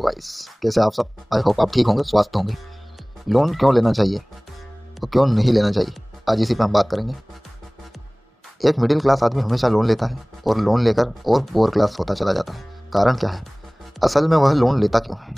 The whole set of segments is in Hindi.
वाइस कैसे आप सब? आई होप आप ठीक होंगे, स्वस्थ होंगे। लोन क्यों लेना चाहिए? और क्यों नहीं लेना चाहिए? आज इसी पर हम बात करेंगे। एक मिडिल क्लास आदमी हमेशा लोन लेता है और लोन लेकर और पोअर क्लास होता चला जाता है। कारण क्या है? असल में वह लोन लेता क्यों है?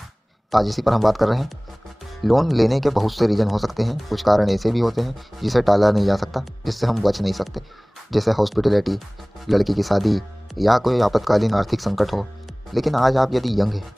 आज इसी पर हम बात कर रहे हैं। लोन लेने के बहुत से रीज़न हो सकते हैं। कुछ कारण ऐसे भी होते हैं जिसे टाला नहीं जा सकता, जिससे हम बच नहीं सकते। जैसे हॉस्पिटलिटी लड़की की शादी या कोई आपातकालीन आर्थिक संकट हो। लेकिन आज आप यदि यंग हैं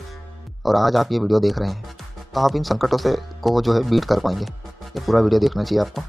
और आज आप ये वीडियो देख रहे हैं तो आप इन संकटों से को जो है बीट कर पाएँगे। ये पूरा वीडियो देखना चाहिए आपको।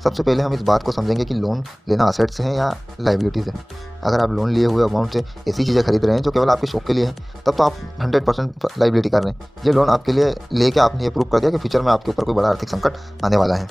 सबसे पहले हम इस बात को समझेंगे कि लोन लेना असेट्स हैं या लाइबिलिटीज़ हैं। अगर आप लोन लिए हुए अमाउंट से ऐसी चीज़ें खरीद रहे हैं जो केवल आपके शौक के लिए हैं, तब तो आप हंड्रेड परसेंट लाइबिलिटी कर रहे हैं। ये लोन आपके लिए लेके आपने ये प्रूव कर दिया कि फ्यूचर में आपके ऊपर कोई बड़ा आर्थिक संकट आने वाला है।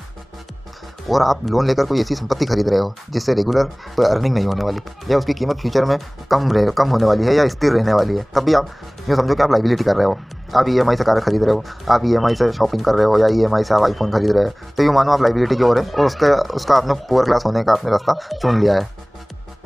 और आप लोन लेकर कोई ऐसी संपत्ति खरीद रहे हो जिससे रेगुलर कोई अर्निंग नहीं होने वाली, या उसकी कीमत फ्यूचर में कम रहे, कम होने वाली है या स्थिर रहने वाली है, तब भी आप यूँ समझो कि आप लाइबिलिटी कर रहे हो। आप ईएमआई से कार खरीद रहे हो, आप ईएमआई से शॉपिंग कर रहे हो या ईएमआई से आप आईफोन खरीद रहे हो तो यूँ मानो आप लाइबिलिटी की ओर है और उसका उसका आपने पुअर क्लास होने का आपने रास्ता चुन लिया है।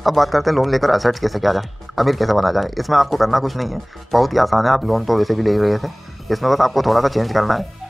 अब बात करते हैं लोन लेकर असेट्स कैसे किया जाए, अमीर कैसे बना जाए, इसमें आपको करना कुछ नहीं है, बहुत ही आसान है, आप लोन तो वैसे भी ले रहे थे, इसमें बस आपको थोड़ा सा चेंज करना है।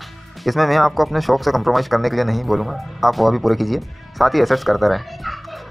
इसमें मैं आपको अपने शौक से कंप्रोमाइज़ करने के लिए नहीं बोलूँगा। आप वह भी पूरे कीजिए। साथ ही एसेट्स करते रहें।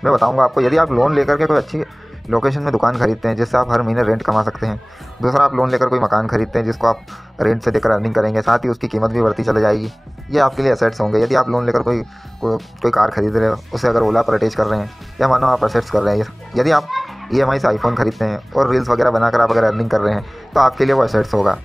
मैं बताऊँगा आपको यदि आप लोन लेकर के कोई अच्छी लोकेशन में दुकान खरीदते हैं जिससे आप हर महीने रेंट कमा सकते हैं दूसरा आप लोन लेकर कोई मकान खरीदते हैं जिसको आप रेंट से देकर अर्निंग करेंगे साथ ही उसकी कीमत भी बढ़ती चले जाएगी। ये आपके लिए असेट्स होंगे। यदि आप लोन लेकर कोई को, कोई कार खरीद रहे हो उसे अगर ओला पर अटैच कर रहे हैं या मानो आप असेट्स कर रहे हैं यदि आप ईएमआई से आईफोन खरीदते हैं और रील्स वगैरह बनाकर आप अगर अर्निंग कर रहे हैं तो आपके लिए वो असेट्स होगा।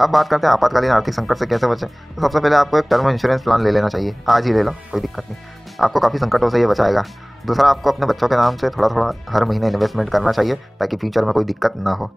अब बात करते हैं आपातकालीन आर्थिक संकट से कैसे बचें। तो सबसे पहले आपको एक टर्म इंश्योरेंस प्लान ले लेना चाहिए। आज ही ले लो, कोई दिक्कत नहीं। आपको काफ़ी संकटों से ये बचाएगा। दूसरा, आपको अपने बच्चों के नाम से थोड़ा थोड़ा हर महीने इन्वेस्टमेंट करना चाहिए, ताकि फ्यूचर में कोई दिक्कत ना हो।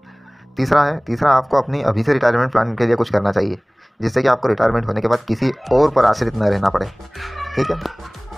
तीसरा है, तीसरा, आपको अपनी अभी से रिटायरमेंट प्लान के लिए कुछ करना चाहिए, जिससे कि आपको रिटायरमेंट होने के बाद किसी और पर आश्रित न रहना पड़े। ठीक है?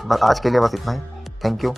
बस आज के लिए बस इतना ही। Thank you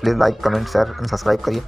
please like comment share and subscribe करिए।